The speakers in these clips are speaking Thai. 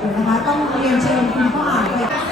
เดี๋ยวนะคะต้องเรียนเชิญคุณพ่ออ่านไป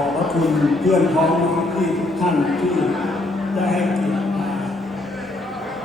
ขอบพระคุณเพื่อนพ้องน้องที่ทุกท่านที่ได้ให้เกียรติมา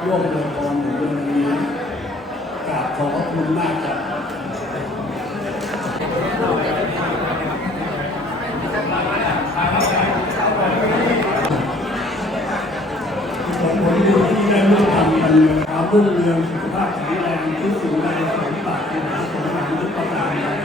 ร่วมอวยพรในวันนี้กราบขอบพระคุณมากครับผลผลดีที่ได้ร่วมทำกันความรุ่งเรื่องสุขภาพแข็งแรงที่สูงในสมบัติในสมบัติทุกประการครับ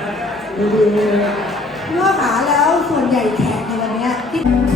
เมื่อขาแล้ว ส่วนใหญ่แขกในวันเนี้ยที่คุณค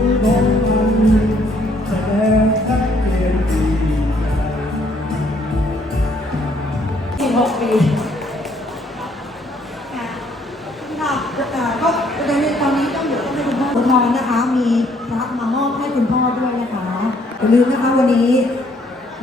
งมันแสดงชัดเจนดี16ปีค่ะค่ะอ่าก็ในตอนนี้ต้องเดี๋ยวต้องให้คุณพ่อคุณพ่อนะคะ มีพระมามอบให้คุณพ่อด้วยนะคะอย่าลืมนะคะวันนี้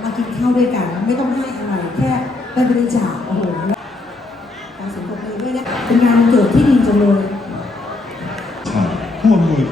มากินข้าวด้วยกัน ไม่ต้องให้อะไรแค่ไปบริจาคโอ้โหการสมทบมือด้วยนะเป็นงานวันเกิดที่ดีจังเลยชัยผู้อำนวย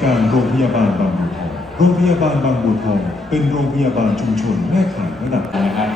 การโรงพยาบาลบางบัวทอง โรงพยาบาลบางบัวทอง เป็นโรงพยาบาลชุมชนแม่ข่ายระดับนะครับ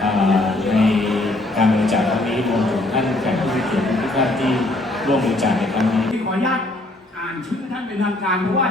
เอ่อในการบริจาคครั้งนี้รวมถึงท่านแขกผู้มีเกียรติทุกท่านที่ร่วมบริจาคในครั้งนี้ขออนุญาตอ่านชื่อท่านเป็นทางการเพราะว่า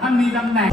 ท่านมีตำแหน่ง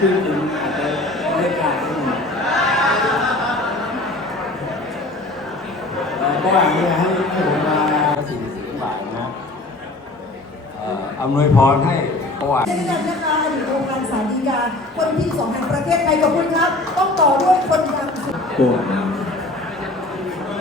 ชื่อถึงอาจจะไม่กล้าขึ้นก็อย่างนี้ให้ผมมาสิ่งสิ่งหลายนะเอ่ออำนวยพรให้เพราะว่าเช่นกันนะคะอดีตองค์การสารดีกาคนที่สองแห่งประเทศไทยขอบคุณครับ ต้องต่อด้วยคนดังสุดโกรธนะ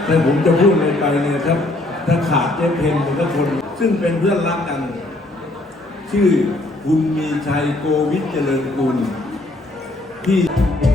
แต่ผมจะพูดอะไรไปเนี่ยถ้าถ้าขาดเจ๊เพนเป็นคน ซึ่งเป็นเพื่อนรักกัน ชื่อคุณมีชัยโกวิทเจริญกุล ที่